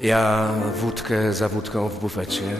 Ja wódkę za wódką w bufecie,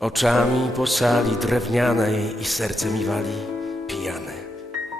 oczami po sali drewnianej i serce mi wali pijane.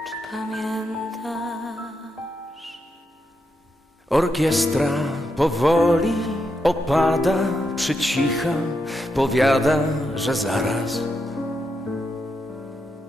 Czy pamiętasz? Orkiestra powoli opada, przycicha, powiada, że zaraz.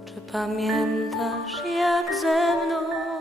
Czy pamiętasz jak ze mną?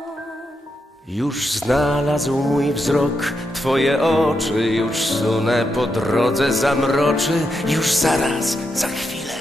Już znalazł mój wzrok Twoje oczy, już sunę po drodze zamroczy. Już zaraz, za chwilę.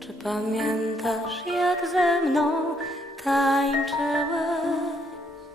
Czy pamiętasz jak ze mną tańczyłeś?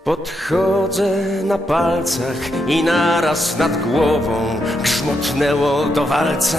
Podchodzę na palcach i naraz nad głową Grzmotnęło do walca.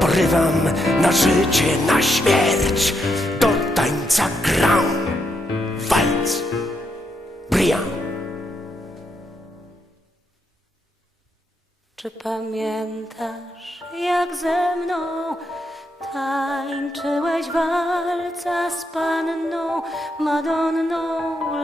Porywam na życie, na śmierć Do tańca gram. Walc Czy pamiętasz jak ze mną tańczyłeś walca z panną Madonną,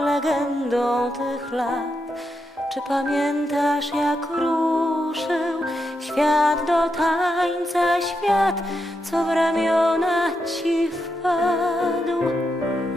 legendą tych lat? Czy pamiętasz jak ruszył świat do tańca, świat co w ramiona ci wpadł?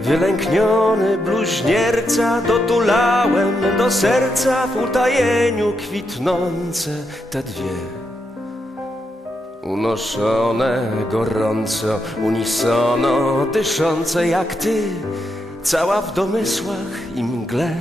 Wylękniony bluźnierca dotulałem do serca w utajeniu kwitnące te dwie. Unoszone gorąco, unisono, dyszące jak ty, cała w domysłach i mgle.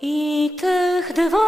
I tych dwoje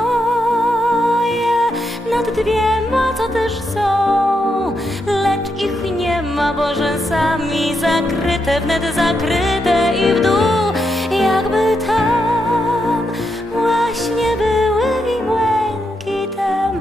nad dwiema, co też są, lecz ich nie ma, bo rzęsami zakryte, wnet zakryte i w dół, jakby tam właśnie były i błękitem.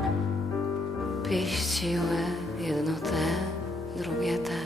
Pieściły jedno te, drugie te,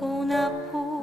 pół na pół.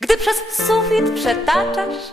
Gdy przez sufit przetaczasz,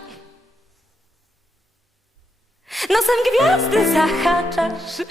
nosem gwiazdy zahaczasz.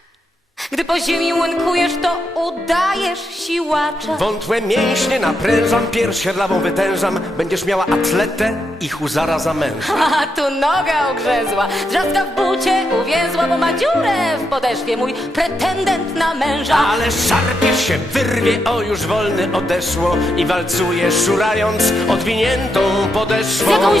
Gdy po ziemi łękujesz, to udajesz siłacza. Wątłe mięśnie naprężam, pierś lawą wytężam, będziesz miała atletę i huzara za męża. A tu noga ogrzezła, drzazga w bucie uwięzła, bo ma dziurę w podeszwie mój pretendent na męża. Ale szarpie się, wyrwie, o już wolny odeszło i walcuje, szurając odwiniętą podeszwą. Z jakąś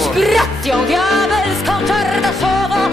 gracją diabelską, czardaszową,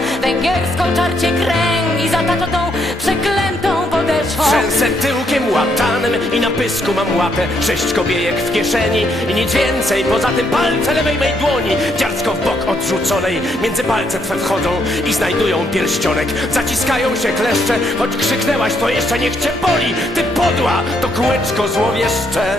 i na pysku mam łapę. Sześć kobiejek w kieszeni i nic więcej. Poza tym palce lewej mej dłoni Dziarsko w bok odrzuconej. Między palce twe wchodzą i znajdują pierścionek. Zaciskają się kleszcze Choć krzyknęłaś to jeszcze niech cię boli. Ty podła, to kółeczko złowieszcze.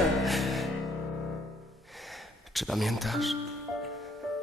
Czy pamiętasz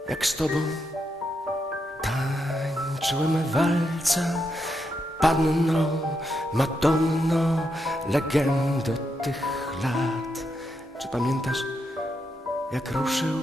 jak z tobą tańczyłem walca Panno, Madonno, legendo tych lat. Czy pamiętasz, jak ruszył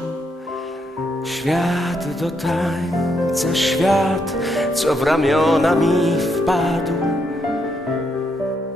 świat do tańca, świat, co w ramiona mi wpadł?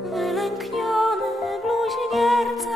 Wylękniony bluźnierca,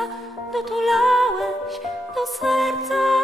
dotulałeś do serca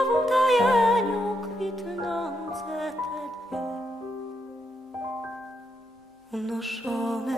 Unoszone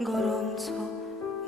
gorąco,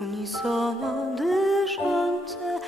unisono dyszące,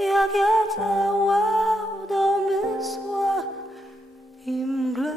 jak ja cała w domysłach i mgle.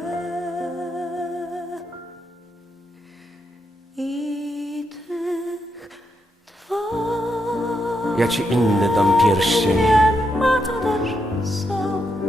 I tych twoich Ja ci inny dam pierścień,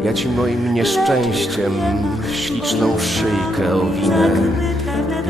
ja ci moim nieszczęściem śliczną szyjkę owinę.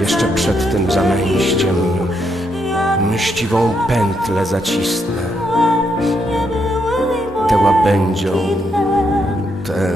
Jeszcze przed tym zamęściem mściwą pętlę zacisnę. Tę łabędzią, tę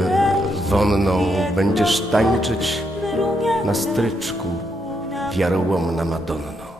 wonną będziesz tańczyć na stryczku wiarołomna Madonno.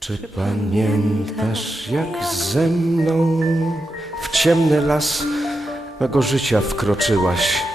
Czy pamiętasz, jak ze mną w ciemny las mego życia wkroczyłaś?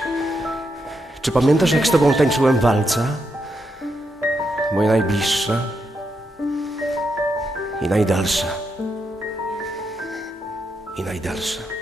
Czy pamiętasz, jak z tobą tańczyłem walca? Moja najbliższa i najdalsza. I najdalsza.